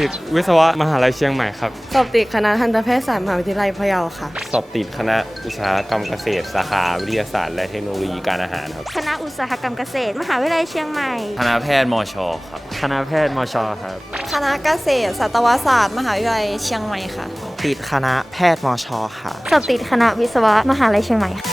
ติดวิศวะมหาลัยเชียงใหม่ครับ สอบติดคณะทันตแพทยศาสตร์มหาวิทยาลัยพะเยาค่ะ สอบติดคณะอุตสาหกรรมเกษตร สาขาวิทยาศาสตร์และเทคโนโลยีการอาหารครับ คณะอุตสาหกรรมเกษตร มหาวิทยาลัยเชียงใหม่ คณะแพทย์มชครับ คณะแพทย์มชครับ คณะเกษตรสัตวศาสตร์ มหาวิทยาลัยเชียงใหม่ค่ะ ติดคณะแพทย์มชค่ะ สอบติดคณะวิศวะมหาลัยเชียงใหม่ค่ะ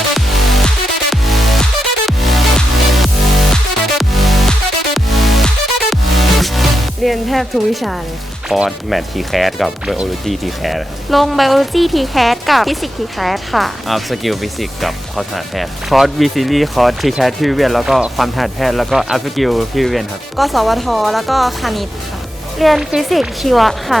เรียนแทบทุกวิชาเลยค่ะคอร์สแมททีแคสกับไบโอโลจีทีแคสครับลง biology t c a s กับ physics t c a s ค่ะ อัพสกิลฟิสิกส์กับคอร์สคณะแพทย์คอร์สวีซีรีคอร์สทีแคทพี่วิเวียนแล้วก็ความถนัดแพทย์แล้วก็อัพสกิลพี่วิเวียนครับกสวทแล้วก็คณิตค่ะ เรียนฟิสิกส์ชีวะค่ะ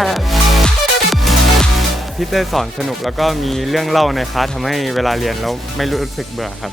พี่เต้ยสอนสนุกแล้วก็มีเรื่องเล่าในคลาสทำให้เวลาเรียนแล้วไม่รู้สึกเบื่อครับ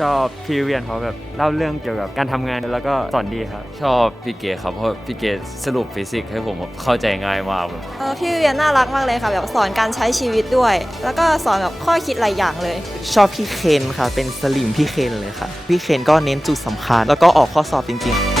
ชอบพี่วิเวียนเขาแบบเล่าเรื่องเกี่ยวกับการทำงานแล้วก็สอนดีครับ ชอบพี่เกดครับเพราะพี่เกดสรุปฟิสิกส์ให้ผมเข้าใจง่ายมากเลยเออพี่วิเวียนน่ารักมากเลยค่ะ แบบสอนการใช้ชีวิตด้วย แล้วก็สอนแบบข้อคิดหลายอย่างเลย ชอบพี่เคนค่ะ เป็นสลิมพี่เคนเลยค่ะ พี่เคนก็เน้นจุดสำคัญ แล้วก็ออกข้อสอบจริงเป็น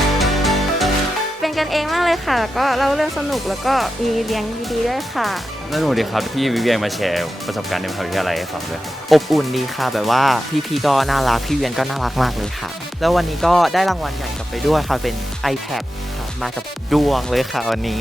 กันเองมากเลยค่ะ แล้วก็เล่าเรื่องสนุกแล้วก็มีเลี้ยงดีๆด้วยค่ะ น่าหนูดีครับที่วิเวียนมาแชร์ประสบการณ์ในมหาวิทยาลัยให้ฟังด้วยครับๆอบอุ่นดีค่ะแบบว่าพี่ๆก็น่ารักพี่เวียนก็น่ารักมากเลยค่ะ แล้ววันนี้ก็ได้รางวัลใหญ่กลับไปด้วยค่ะเป็น iPad ค่ะมากับดวงเลยค่ะวันนี้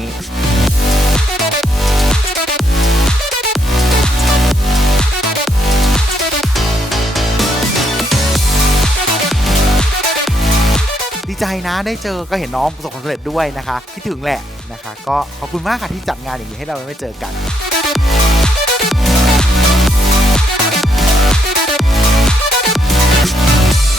ดีใจนะได้เจอก็เห็นน้องประสบความสำเร็จด้วยนะคะคิดถึงแหละนะคะ ก็ขอบคุณมากค่ะที่จัดงานอย่างนี้ให้เราได้เจอกัน